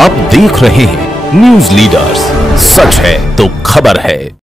आप देख रहे हैं न्यूज़ लीडर्स। सच है तो खबर है।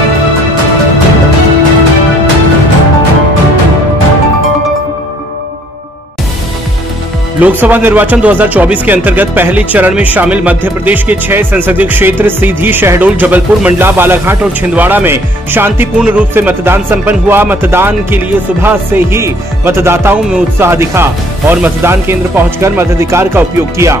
लोकसभा निर्वाचन 2024 के अंतर्गत पहले चरण में शामिल मध्य प्रदेश के छह संसदीय क्षेत्र, सीधी, शहडोल, जबलपुर, मंडला, बालाघाट और छिंदवाड़ा में शांतिपूर्ण रूप से मतदान संपन्न हुआ। मतदान के लिए सुबह से ही मतदाताओं में उत्साह दिखा और मतदान केंद्र पहुंचकर मताधिकार का उपयोग किया।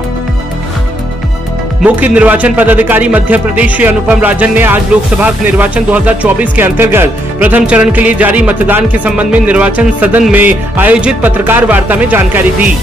मुख्य निर्वाचन पदाधिकारी मध्य प्रदेश के अनुपम राजन ने आज लोकसभा निर्वाचन 2024 के अंतर्गत प्रथम चरण के लिए जारी मतदान के संबंध में निर्वाचन सदन में आयोजित पत्रकार वार्ता में जानकारी दी।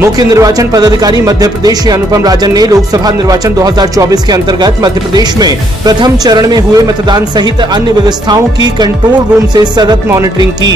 मुख्य निर्वाचन पदाधिकारी मध्य प्रदेश अनुपम राजन ने लोकसभा निर्वाचन 2024 के अंतर्गत मध्य प्रदेश में प्रथम चरण में हुए मतदान सहित अन्य व्यवस्थाओं की कंट्रोल रूम से सतत मॉनिटरिंग की।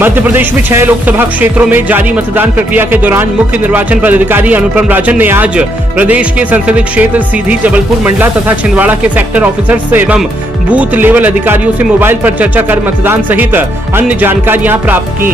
मध्य प्रदेश में छह लोकसभा क्षेत्रों में जारी मतदान प्रक्रिया के दौरान मुख्य निर्वाचन पदाधिकारी अनुपम राजन ने आज प्रदेश के संसदीय क्षेत्र सीधी जबलपुर, मंडला तथा छिंदवाड़ा के सेक्टर ऑफिसर्स एवं बूथ लेवल अधिकारियों से मोबाइल पर चर्चा कर मतदान सहित अन्य जानकारियाँ प्राप्त की।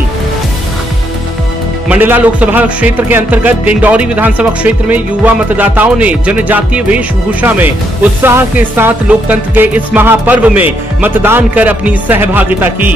मंडला लोकसभा क्षेत्र के अंतर्गत डिंडौरी विधानसभा क्षेत्र में युवा मतदाताओं ने जनजातीय वेशभूषा में उत्साह के साथ लोकतंत्र के इस महापर्व में मतदान कर अपनी सहभागिता की।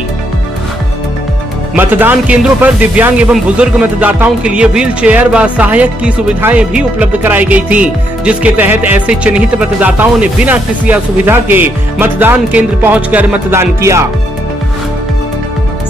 मतदान केंद्रों पर दिव्यांग एवं बुज़ुर्ग मतदाताओं के लिए व्हील चेयर व सहायक की सुविधाएँ भी उपलब्ध कराई गई थी, जिसके तहत ऐसे चिन्हित मतदाताओं ने बिना किसी असुविधा के मतदान केंद्र पहुंचकर मतदान किया।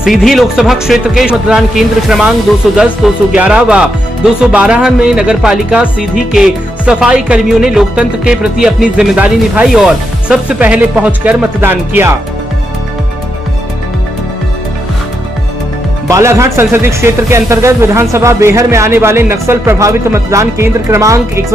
सीधी लोकसभा क्षेत्र के मतदान केंद्र क्रमांक 210, 211 व 212 में नगर पालिका सीधी के सफ़ाई कर्मियों ने लोकतंत्र के प्रति अपनी ज़िम्मेदारी निभाई और सबसे पहले पहुंचकर मतदान किया। बालाघाट संसदीय क्षेत्र के अंतर्गत विधानसभा बेहर में आने वाले नक्सल प्रभावित मतदान केंद्र क्रमांक एक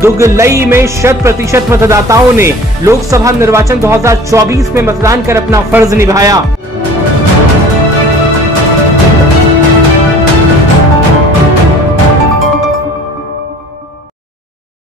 दुगलई में शत प्रतिशत मतदाताओं ने लोकसभा निर्वाचन 2024 में मतदान कर अपना फ़र्ज़ निभाया।